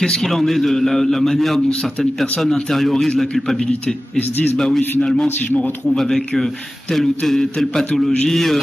Qu'est-ce qu'il en est de la, manière dont certaines personnes intériorisent la culpabilité et se disent bah oui finalement si je me retrouve avec euh, telle ou telle, pathologie euh,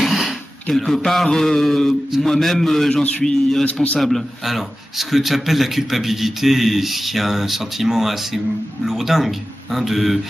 quelque part euh, moi-même j'en suis responsable. Alors ce que tu appelles la culpabilité, il y a un sentiment assez lourdingue hein, de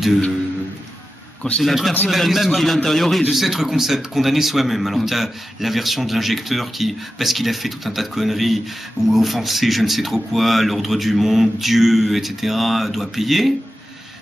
de quand c'est la personne elle-même qui l'intériorise. De s'être condamné soi-même. Alors, tu as la version de l'injecteur qui, parce qu'il a fait tout un tas de conneries, ou offensé je ne sais trop quoi, l'ordre du monde, Dieu, etc., doit payer.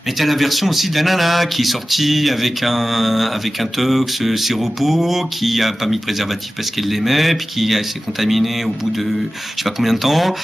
Mais tu as la version aussi de la nana qui est sortie avec un, avec un tox séropo, qui a pas mis de préservatif parce qu'elle l'aimait, puis qui s'est contaminée au bout de je sais pas combien de temps,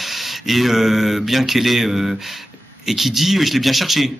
et euh, bien qu'elle est, euh, et qui dit je l'ai bien cherché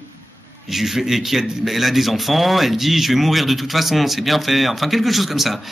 et qui a, elle a des enfants, elle dit je vais mourir de toute façon, c'est bien fait, enfin quelque chose comme ça.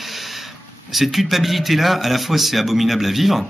Cette culpabilité-là, à la fois c'est abominable à vivre,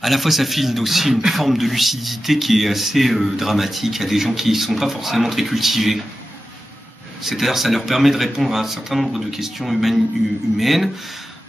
à la fois ça file aussi une forme de lucidité qui est assez euh, dramatique à des gens qui ne sont pas forcément très cultivés. C'est-à-dire ça leur permet de répondre à un certain nombre de questions humaines,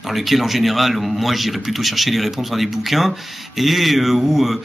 dans lesquelles en général, moi j'irais plutôt chercher les réponses dans des bouquins, et euh, où... Euh,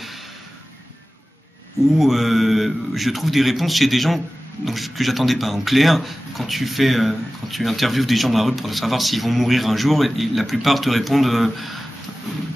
où euh, je trouve des réponses chez des gens donc, que j'attendais pas. En clair, quand tu fais, euh, quand tu interviews des gens dans la rue pour savoir s'ils vont mourir un jour, la plupart te répondent euh,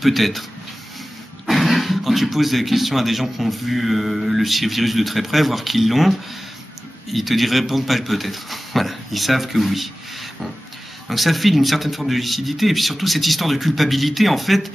peut-être. Quand tu poses des questions à des gens qui ont vu le virus de très près, voire qui l'ont, ils te disent répondent pas peut-être. Voilà, ils savent que oui. Donc ça file une certaine forme de lucidité et puis surtout cette histoire de culpabilité en fait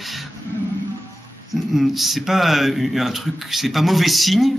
c'est pas un truc, c'est pas mauvais signe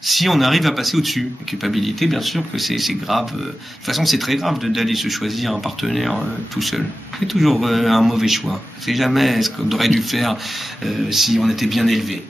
si on arrive à passer au-dessus. La culpabilité, bien sûr que c'est grave. De toute façon, c'est très grave d'aller se choisir un partenaire euh, tout seul. C'est toujours euh, un mauvais choix. C'est jamais ce qu'on aurait dû faire euh, si on était bien élevé.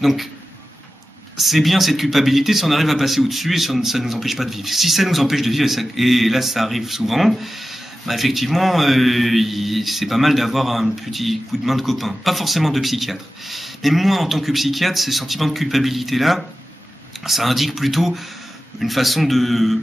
Donc, c'est bien cette culpabilité si on arrive à passer au-dessus et si ça ne nous empêche pas de vivre. Si ça nous empêche de vivre, et là ça arrive souvent, bah, effectivement, euh, c'est pas mal d'avoir un petit coup de main de copain. Pas forcément de psychiatre. Mais moi, en tant que psychiatre, ces sentiments de culpabilité-là, ça indique plutôt une façon de.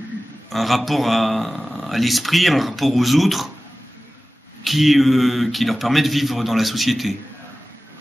un rapport à, l'esprit, un rapport aux autres qui, euh, qui leur permet de vivre dans la société.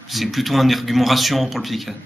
C'est mm. plutôt un argument rassurant pour le psychiatre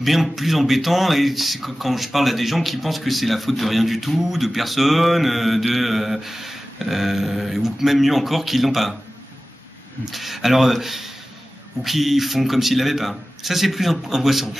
bien plus embêtant et c'est quand je parle à des gens qui pensent que c'est la faute de rien du tout, de personne, euh, de ou même mieux encore, qu'ils l'ont pas. Alors, euh, ou qui font comme s'ils l'avaient pas. Ça, c'est plus angoissant.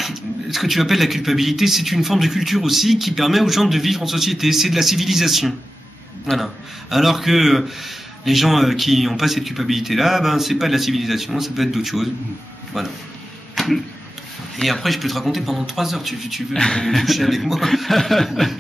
Ce que tu appelles la culpabilité, c'est une forme de culture aussi qui permet aux gens de vivre en société. C'est de la civilisation. Voilà. Alors que les gens euh, qui n'ont pas cette culpabilité-là, ben, c'est pas de la civilisation, ça peut être d'autres choses. Voilà. Et après, je peux te raconter pendant trois heures, tu, tu veux coucher avec moi?